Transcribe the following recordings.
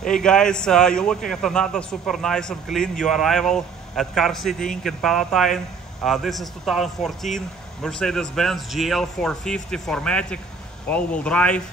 Hey guys, uh, you're looking at another super nice and clean new arrival at Car City Inc. in Palatine. Uh, this is 2014 Mercedes-Benz GL 450 4MATIC all-wheel drive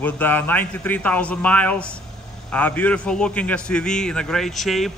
with uh, 93,000 miles. Uh, beautiful looking SUV in a great shape.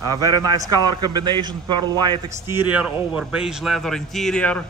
A very nice color combination, pearl white exterior over beige leather interior.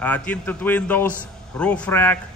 Uh, tinted windows, roof rack,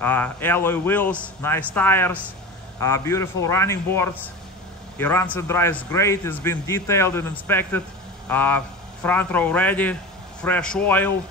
uh, alloy wheels, nice tires, uh, beautiful running boards. It runs and drives great. It's been detailed and inspected. Uh, front row ready, fresh oil,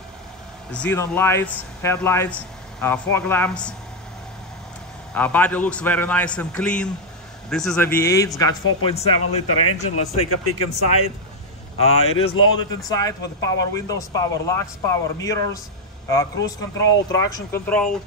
xenon lights, headlights, uh, fog lamps. Uh, body looks very nice and clean. This is a V8, it's got 4.7 liter engine. Let's take a peek inside. Uh, it is loaded inside with power windows, power locks, power mirrors, uh, cruise control, traction control,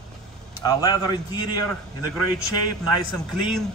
uh, leather interior in a great shape, nice and clean.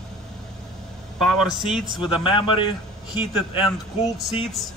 Power seats with a memory, heated and cooled seats.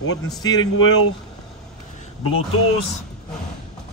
Wooden steering wheel, Bluetooth,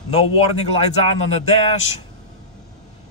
no warning lights on on the dash.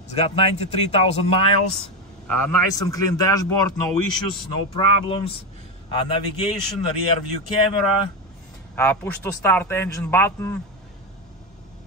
It's got 93,000 miles. Uh, nice and clean dashboard, no issues, no problems. Navigation, rear view camera, push to start engine button,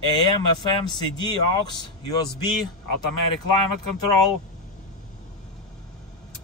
AM, FM, CD, AUX, USB, automatic climate control,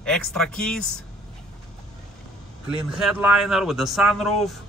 extra keys, clean headliner with the sunroof.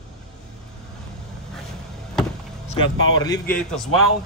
It's got power liftgate as well.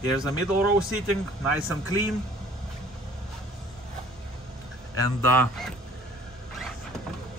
Here's the middle row seating, nice and clean. And uh,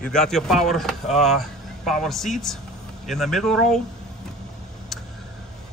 you got your power uh, power seats in the middle row.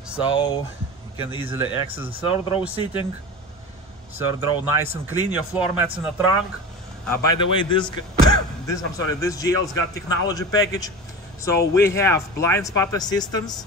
So you can easily access the third row seating. Third row nice and clean. Your floor mats in the trunk. Uh, by the way, this this I'm sorry, this GL's got technology package. So we have blind spot assistance,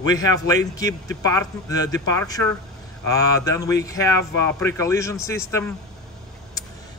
we have lane keep depart, uh, departure, uh, then we have uh, pre-collision system.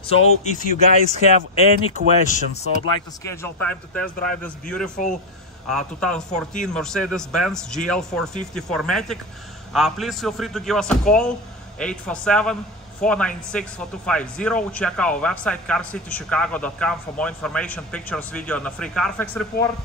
So if you guys have any questions, so I'd like to schedule time to test drive this beautiful uh, 2014 Mercedes-Benz GL450 4MATIC, uh, please feel free to give us a call, 847 496 4250. Check our website, carcitychicago.com for more information, pictures, video, and a free Carfax report.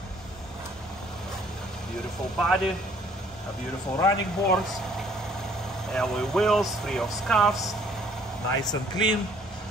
Beautiful body, a beautiful running boards, alloy wheels, free of scuffs, nice and clean.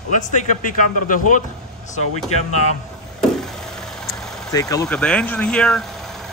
Let's take a peek under the hood so we can uh, take a look at the engine here.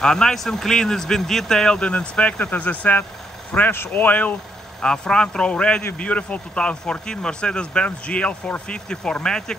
Uh, nice and clean, it's been detailed and inspected, as I said, fresh oil, uh, front row ready, beautiful 2014 Mercedes-Benz GL450 4MATIC,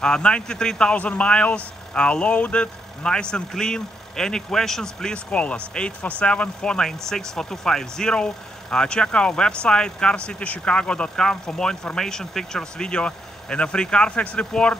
uh, 93,000 miles, uh, loaded, nice and clean. Any questions, please call us 847-496-4250. Uh, check our website, carcitychicago.com for more information, pictures, video, and a free Carfax report.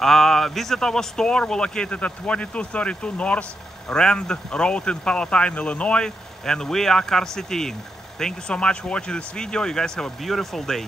Uh, visit our store, we're located at 2232 North Rand Road in Palatine, Illinois, and we are Car City Inc. Thank you so much for watching this video. You guys have a beautiful day.